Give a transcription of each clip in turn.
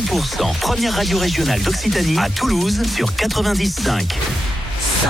100%, première radio régionale d'Occitanie à Toulouse sur 95. 100%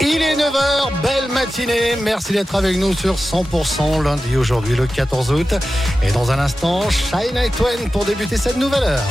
il est 9h, belle matinée. Merci d'être avec nous sur 100% lundi aujourd'hui le 14 août. Et dans un instant, Shine Twain pour débuter cette nouvelle heure.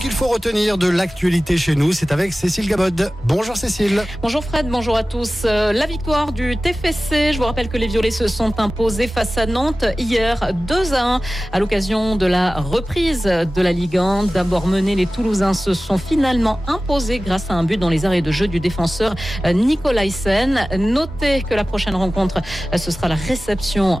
Faut retenir de l'actualité chez nous, c'est avec Cécile Gabod. Bonjour Cécile. Bonjour Fred, bonjour à tous. Euh, la victoire du TFC, je vous rappelle que les Violets se sont imposés face à Nantes hier 2 à 1 à l'occasion de la reprise de la Ligue 1. D'abord mené, les Toulousains se sont finalement imposés grâce à un but dans les arrêts de jeu du défenseur euh, Nicolas Hyssen. Notez que la prochaine rencontre, euh, ce sera la réception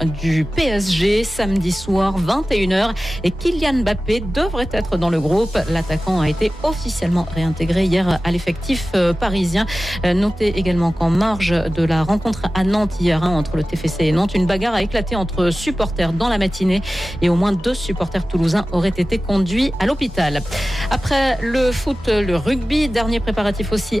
du PSG samedi soir 21h et Kylian Mbappé devrait être dans le groupe. L'attaquant a été officiellement réintégré hier à l'effectif euh, parisien. Euh, notez également qu'en marge de la rencontre à Nantes hier hein, entre le TFC et Nantes, une bagarre a éclaté entre supporters dans la matinée et au moins deux supporters toulousains auraient été conduits à l'hôpital. Après le foot, le rugby, dernier préparatif aussi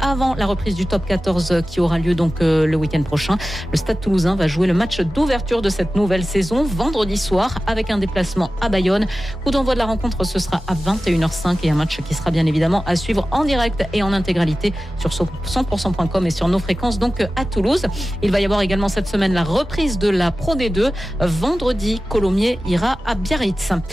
avant la reprise du top 14 qui aura lieu donc euh, le week-end prochain. Le Stade toulousain va jouer le match d'ouverture de cette nouvelle saison vendredi soir avec un déplacement à Bayonne. Coup d'envoi de la rencontre, ce sera à 21h05 et un match qui sera bien évidemment à suivre en direct et en intégralité sur 100%.com et sur nos fréquences donc à Toulouse. Il va y avoir également cette semaine la reprise de la Pro D2. Vendredi, Colomiers ira à Biarritz.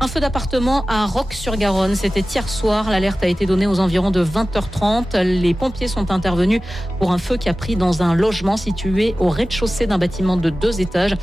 Un feu d'appartement à Roc-sur-Garonne. C'était hier soir. L'alerte a été donnée aux environs de 20h30. Les pompiers sont intervenus pour un feu qui a pris dans un logement situé au rez-de-chaussée d'un bâtiment de deux étages.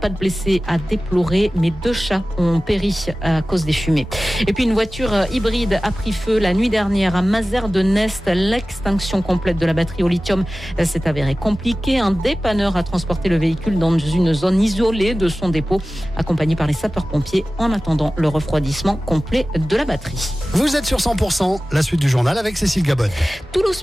Pas de blessés à déplorer, mais deux chats ont péri à cause des fumées. Et puis une voiture hybride a pris feu la nuit dernière à Mazère de Nest. L'extinction complète de la batterie au lithium s'est avérée compliquée. Un dépanneur a transporté le véhicule dans une zone isolée de son dépôt, accompagné par les sapeurs-pompiers en attendant le refroidissement complet de la batterie. Vous êtes sur 100%, la suite du journal avec Cécile Gabon. Toulouse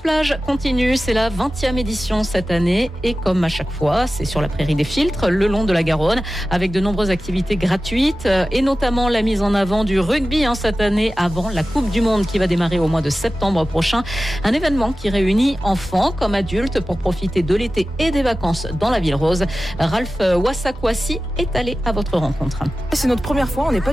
Plage continue, c'est la 20e édition cette année et comme à chaque fois, c'est sur la prairie des filtres, le long de la Garonne, avec de nombreuses activités gratuites et notamment la mise en avant du rugby hein, cette année avant la la Du Monde qui va démarrer au mois de septembre prochain. Un événement qui réunit enfants comme adultes pour profiter de l'été et des vacances dans la ville rose. Ralph Wassakwasi est allé à votre rencontre. C'est notre première fois, on n'est pas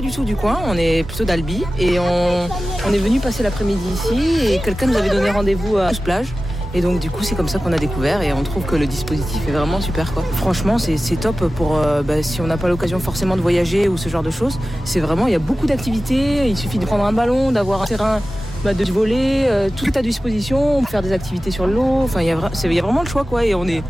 du tout du coin, on est plutôt d'Albi et on, on est venu passer l'après-midi ici et quelqu'un nous avait donné rendez-vous à plage. Et donc du coup c'est comme ça qu'on a découvert et on trouve que le dispositif est vraiment super quoi. Franchement c'est top pour euh, bah, si on n'a pas l'occasion forcément de voyager ou ce genre de choses. C'est vraiment il y a beaucoup d'activités, il suffit de prendre un ballon, d'avoir un terrain bah, de voler, euh, tout est à disposition, faire des activités sur l'eau, enfin il y, a vraiment le choix quoi et on est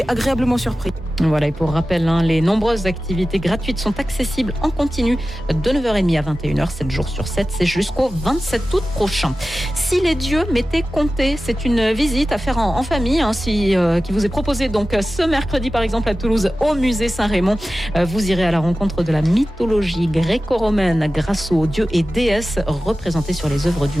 agréablement surpris. Voilà, et pour rappel, hein, les nombreuses activités gratuites sont accessibles en continu de 9h30 à 21h, 7 jours sur 7, c'est jusqu'au 27 août prochain. Si les dieux m'étaient comptés, c'est une visite à faire en, famille, hein, si, euh, qui vous est proposée donc ce mercredi par exemple à Toulouse au musée Saint-Raymond. Euh, vous irez à la rencontre de la mythologie gréco-romaine grâce aux dieux et déesses représentés sur les œuvres du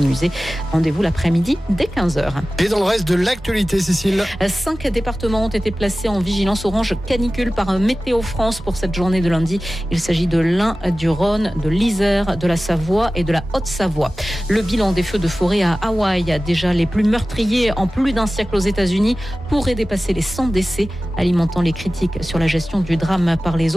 musée. Rendez-vous l'après-midi dès 15h. Et dans le reste de l'actualité, Cécile? Euh, Cinq départements ont été placés en vigilance orange canicule par Météo France pour cette journée de lundi. Il s'agit de l'Ain, du Rhône, de l'Isère, de la Savoie et de la Haute-Savoie. Le bilan des feux de forêt à Hawaï, déjà les plus meurtriers en plus d'un siècle aux États-Unis, pourrait dépasser les 100 décès, alimentant les critiques sur la gestion du drame par les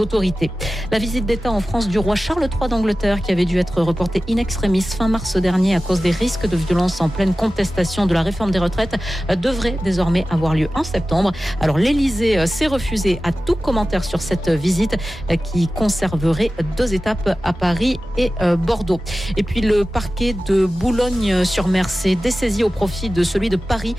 autorités. La visite d'État en France du roi Charles III d'Angleterre, qui avait dû être reportée in extremis fin mars dernier à cause des risques de violence en pleine contestation de la réforme des retraites, devrait désormais avoir lieu en septembre. Alors l'Élysée euh, s'est refusé à tout commentaire sur cette visite euh, qui conserverait deux étapes à Paris et euh, Bordeaux. Et puis le parquet de Boulogne-sur-Mer s'est dessaisi au profit de celui de Paris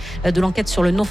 de l'enquête sur le naufrage